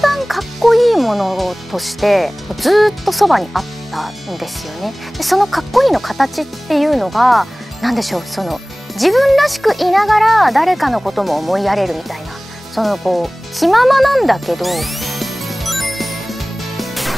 番かっこいいものとしてずっとそばにあったんですよね。でそのかっこいいの形っていうのが何でしょうその自分らしくいながら誰かのことも思いやれるみたいなそのこう気ままなんだけど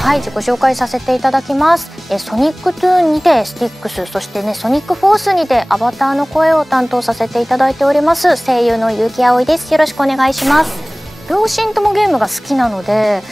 はい自己紹介させていただきます。えソニックトゥーンにてスティックスそしてねソニックフォースにてアバターの声を担当させていただいております声優の悠木碧です。よろしくお願いします。両親ともゲームが好きなので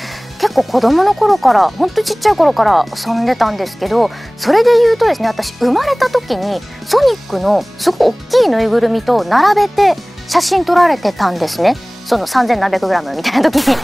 結構子供の頃からほんとちっちゃい頃から遊んでたんですけどそれで言うとですね私生まれた時にソニックのすごい大きいぬいぐるみと並べて写真撮られてたんですね。その3 7 0 0グラムみたいな時に。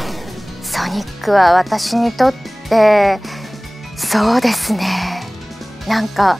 ソニックは私にとってそうですね。なんか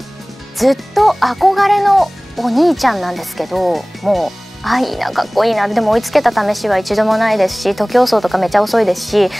ずっと憧れのお兄ちゃんなんですけどもうあいいなかっこいいな。でも追いつけた試しは一度もないですし徒競走とかめちゃ遅いですし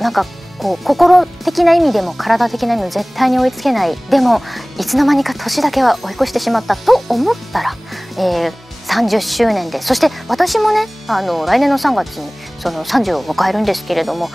なんかこう心的な意味でも体的な意味も絶対に追いつけない。でもいつの間にか年だけは追い越してしまったと思ったら、えー、30周年でそして私もねあの来年の3月にその30を迎えるんですけれども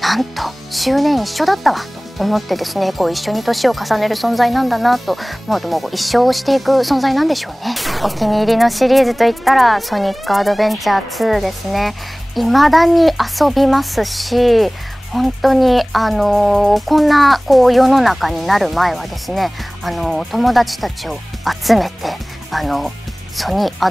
なんと周年一緒だったわと。思ってですねこう一緒に年を重ねる存在なんだなと思うともう一生をしていく存在なんでしょうね。お気に入りのシリーズといったら「ソニックアドベンチャー2」ですね。未だに遊びますし本当にあのこんなこう世の中になる前はですねあの友達たちを集めてあのソニーア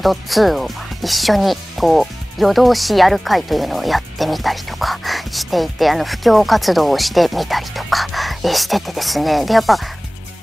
ド2を一緒にこう夜通しやる会というのをやってみたりとかしていてあの布教活動をしてみたりとか、しててですねでやっぱ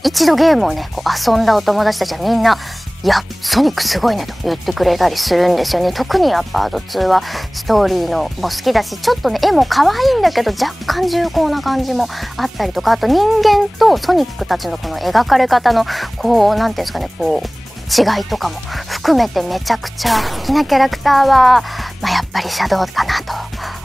一度ゲームをねこう遊んだお友達たちはみんな「いやソニックすごいね」と言ってくれたりするんですよね特にやっぱアド2はストーリーのも好きだしちょっとね絵も可愛いんだけど若干重厚な感じもあったりとかあと人間とソニックたちのこの描かれ方のこう何ていうんですかねこう違いとかも含めてめちゃくちゃ好きなキャラクターは、まあ、やっぱりシャドウかな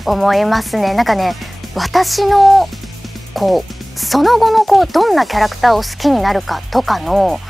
と思いますね。なんかね私のこうその後のこうどんなキャラクターを好きになるかとかの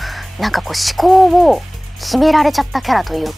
なんかこう思考を決められちゃったキャラというか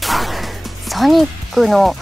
ソニックの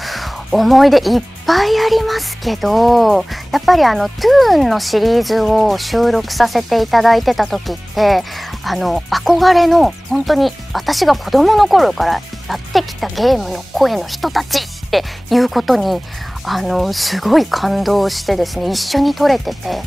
思い出いっぱいありますけどやっぱりあのトゥーンのシリーズを収録させていただいてた時ってあの憧れの本当に私が子供の頃からやってきたゲームの声の人たちっていうことにあのすごい感動してですね一緒に撮れてて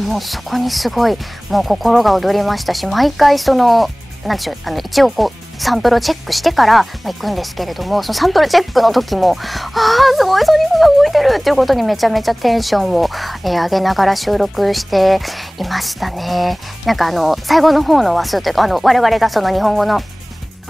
もうそこにすごいもう心が躍りましたし毎回その何でしょうあの一応こうサンプルをチェックしてから行くんですけれどもそのサンプルチェックの時もあーすごいソニックが動いてるっていうことにめちゃめちゃテンションを、えー、上げながら収録していましたね。なんかあの最後の方の話数というかあの我々がその日本語の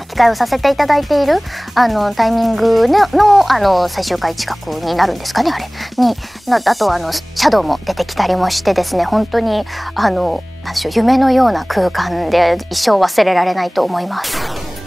機会をさせていただいているあのタイミングのあの最終回近くになるんですかねあれ。にあとあのシャドウも出てきたりもしてですね本当にあの何でしょう夢のような空間で一生忘れられないと思います。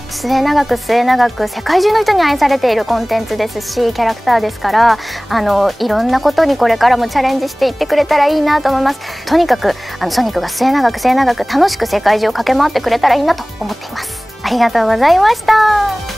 末永く末永く世界中の人に愛されているコンテンツですしキャラクターですからあのいろんなことにこれからもチャレンジしていってくれたらいいなと思います。とにかくあのソニックが末永く末永く楽しく世界中を駆け回ってくれたらいいなと思っています。ありがとうございました。